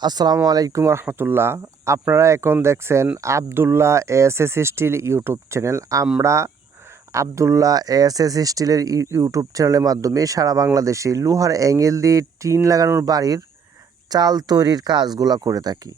আসসালামু আলাইকুম রহমতুল্লাহ। আপনারা এখন দেখছেন Abdullah S S steel YouTube channel. আমরা আবদুল্লাহ এস এস স্টিলের ইউ- ইউটিউব চ্যানেলের মাধ্যমে সারা বাংলাদেশে লোহার অ্যাঙ্গেল দিয়ে টিন লাগানোর বাড়ির চাল তৈরির কাজগুলো করে থাকি।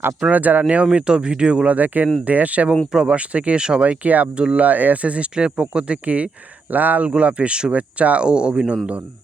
আপনারা যারা নিয়মিত ভিডিওগুলো দেখেন, দেশ এবং প্রবাস থেকে সবাইকে আবদুল্লাহ এস এস স্টিলের পক্ষ থেকে লাল গোলাপের শুভেচ্ছা ও অভিনন্দন।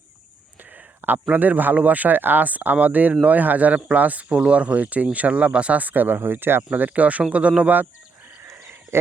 আপনাদের ভালোবাসায় আজ আমাদের নয় হাজার প্লাস ফলোয়ার হয়েছে, ইনশাল্লাহ বা সাবস্ক্রাইবার হয়েছে। আপনাদেরকে অসংখ্য ধন্যবাদ।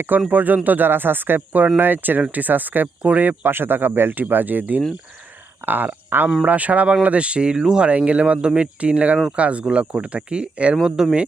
এখন পর্যন্ত যারা সাবস্ক্রাইব করেন নাই, চ্যানেলটি সাবস্ক্রাইব করে পাশে থাকা বেলটি বাজিয়ে দিন। আর আমরা সারা বাংলাদেশে লুহার অ্যাঙ্গেলের মাধ্যমে টিন লাগানোর কাজগুলো করে থাকি। এর মাধ্যমে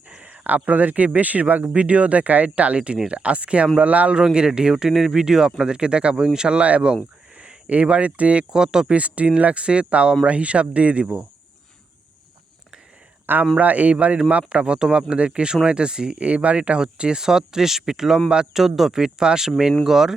আপনাদেরকে বেশিরভাগ ভিডিও দেখায় টালি টিনের। আজকে আমরা লাল রঙের ঢেউ টিনের ভিডিও আপনাদেরকে দেখাবো ইনশাল্লাহ এবং এই বাড়িতে কত পিস টিন লাগছে তাও আমরা হিসাব দিয়ে দিব। আমরা এই বাড়ির মাপটা প্রথম আপনাদেরকে শোনাইতেছি। এই বাড়িটা হচ্ছে ছত্রিশ ফিট লম্বা, চোদ্দ ফিট ফাঁস মেন ঘর।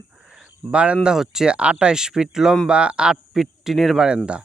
বারান্দা হচ্ছে আটাইশ ফিট লম্বা, আট ফিট টিনের বারান্দা।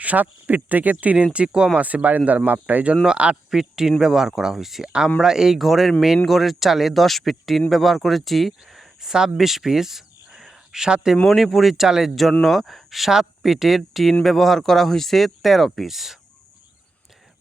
সাত ফিট থেকে তিন ইঞ্চি কম আছে বারান্দার মাপটা এই জন্য আট ফিট টিন ব্যবহার করা হয়েছে। আমরা এই ঘরের মেন ঘরের চালে দশ ফিট টিন ব্যবহার করেছি, ছাব্বিশ পিস সাথে মণিপুরি চালের জন্য সাত পিটের টিন ব্যবহার করা হয়েছে তেরো পিস।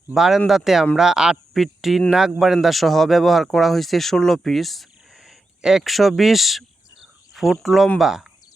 বারান্দাতে আমরা আট পিট টিন নাক বারান্দা সহ ব্যবহার করা হয়েছে ষোলো পিস। একশো বিশ ফুট লম্বা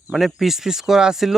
মানে পিস পিস করা ছিল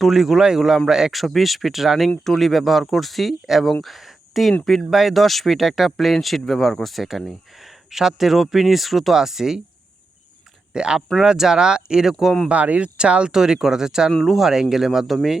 টুলিগুলো, এগুলো আমরা একশো বিশ ফিট রানিং টুলি ব্যবহার করছি এবং তিন ফিট বাই দশ ফিট একটা প্লেন শিট ব্যবহার করছি এখানে। সাথে রোপিন স্ক্রু তো আছেই। আপনারা যারা এরকম বাড়ির চাল তৈরি করাতে চান লোহার অ্যাঙ্গেলের মাধ্যমে,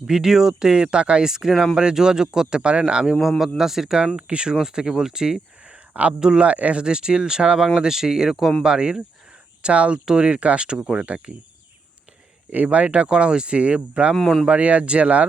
ভিডিওতে টাকা স্ক্রিন নাম্বারে যোগাযোগ করতে পারেন। আমি মোহাম্মদ নাসির খান, কিশোরগঞ্জ থেকে বলছি, আবদুল্লাহ এস স্টিল, সারা বাংলাদেশে এরকম বাড়ির চাল তৈরির কাজটুকু করে থাকি। এই বাড়িটা করা হয়েছে ব্রাহ্মণবাড়িয়া জেলার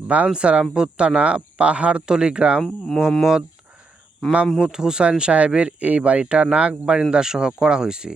বানসারামপুর থানা, পাহাড়তলি গ্রাম। মোহাম্মদ মাহমুদ হুসাইন সাহেবের এই বাড়িটা নাক বারিন্দা সহ করা হয়েছে।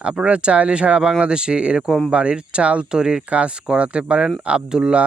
আপনারা চাইলে সারা বাংলাদেশে এরকম বাড়ির চাল তৈরির কাজ করাতে পারেন আবদুল্লাহ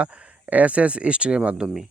এস এস স্টিলের মাধ্যমে।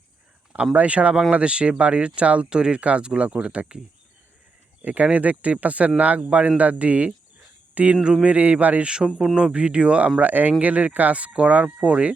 আমরাই সারা বাংলাদেশে বাড়ির চাল তৈরির কাজগুলো করে থাকি। এখানে দেখতে পাচ্ছেন নাক বারিন্দা দিয়ে তিন রুমের এই বাড়ির সম্পূর্ণ ভিডিও আমরা অ্যাঙ্গেলের কাজ করার পরে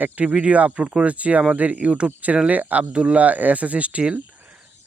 একটি ভিডিও আপলোড করেছি আমাদের ইউটিউব চ্যানেলে আবদুল্লাহ এস এস স্টিল।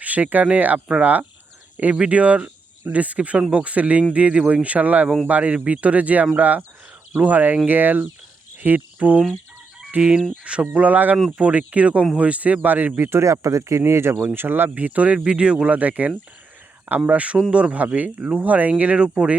সেখানে আপনারা এই ভিডিওর ডিসক্রিপশন বক্সে লিঙ্ক দিয়ে দিব ইনশাল্লাহ এবং বাড়ির ভিতরে যে আমরা লোহার অ্যাঙ্গেল হিটপুম টিন সবগুলো লাগানোর পরে কীরকম হয়েছে বাড়ির ভিতরে আপনাদেরকে নিয়ে যাব ইনশাল্লাহ। ভিতরের ভিডিওগুলো দেখেন, আমরা সুন্দরভাবে লোহার অ্যাঙ্গেলের উপরে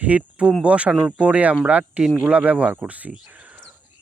হিটপুম বসানোর পরে আমরা টিনগুলা ব্যবহার করছি।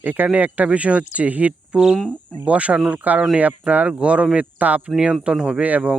এখানে একটা বিষয় হচ্ছে হিটপুম বসানোর কারণে আপনার গরমের তাপ নিয়ন্ত্রণ হবে এবং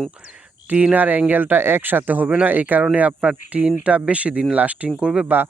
টিন আর অ্যাঙ্গেলটা একসাথে হবে না। এই কারণে আপনার টিনটা বেশি দিন লাস্টিং করবে বা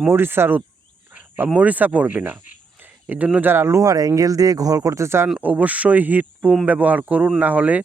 মরিচার বা মরিচা পড়বে না। এই জন্য যারা লোহার অ্যাঙ্গেল দিয়ে ঘর করতে চান, অবশ্যই হিটপুম ব্যবহার করুন। না হলে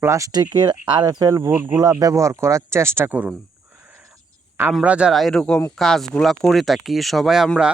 প্লাস্টিকের আরএফএল বোর্ডগুলা ব্যবহার করার চেষ্টা করুন। আমরা যারা এরকম কাজগুলা করে থাকি, সবাই আমরা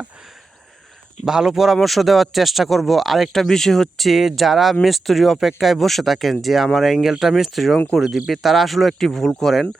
ভালো পরামর্শ দেওয়ার চেষ্টা করব। আরেকটা বিষয় হচ্ছে, যারা মিস্ত্রি অপেক্ষায় বসে থাকেন, যে আমার অ্যাঙ্গেলটা মিস্ত্রি রং করে দিবে, তারা আসলে একটি ভুল করেন।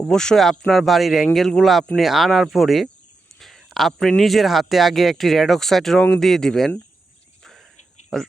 অবশ্যই আপনার বাড়ির অ্যাঙ্গেলগুলো আপনি আনার পরে আপনি নিজের হাতে আগে একটি রেড অক্সাইড রং দিয়ে দিবেন।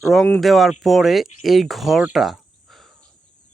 রং দেওয়ার পরে এই ঘরটা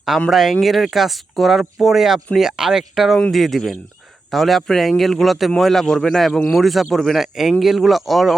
আমরা অ্যাঙ্গেলের কাজ করার পরে আপনি আরেকটা রং দিয়ে দিবেন। তাহলে আপনার অ্যাঙ্গেলগুলোতে ময়লা পড়বে না এবং মরিচা পড়বে না। অ্যাঙ্গেলগুলো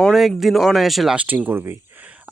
অনেক দিন অনায়াসে লাস্টিং করবে।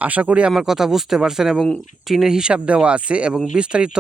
আশা করি আমার কথা বুঝতে পারছেন এবং টিনের হিসাব দেওয়া আছে এবং বিস্তারিত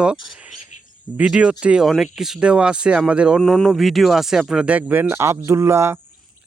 ভিডিওতে অনেক কিছু দেওয়া আছে। আমাদের অন্য অন্য ভিডিও আছে, আপনারা দেখবেন। আবদুল্লাহ,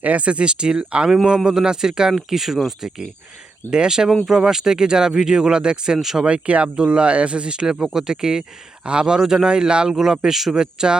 এস এস স্টিল, আমি মোহাম্মদ নাসির খান, কিশোরগঞ্জ থেকে। দেশ এবং প্রবাস থেকে যারা ভিডিওগুলো দেখছেন, সবাইকে আবদুল্লাহ এস এস স্টিলের পক্ষ থেকে আবারও জানাই লাল গোলাপের শুভেচ্ছা।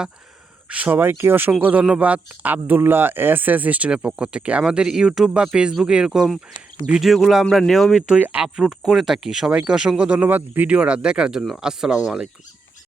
সবাইকে অসংখ্য ধন্যবাদ আবদুল্লাহ এস এস স্টিলের পক্ষ থেকে। আমাদের ইউটিউব বা ফেসবুকে এরকম ভিডিওগুলো আমরা নিয়মিতই আপলোড করে থাকি। সবাইকে অসংখ্য ধন্যবাদ ভিডিওটা দেখার জন্য। আসসালামু আলাইকুম।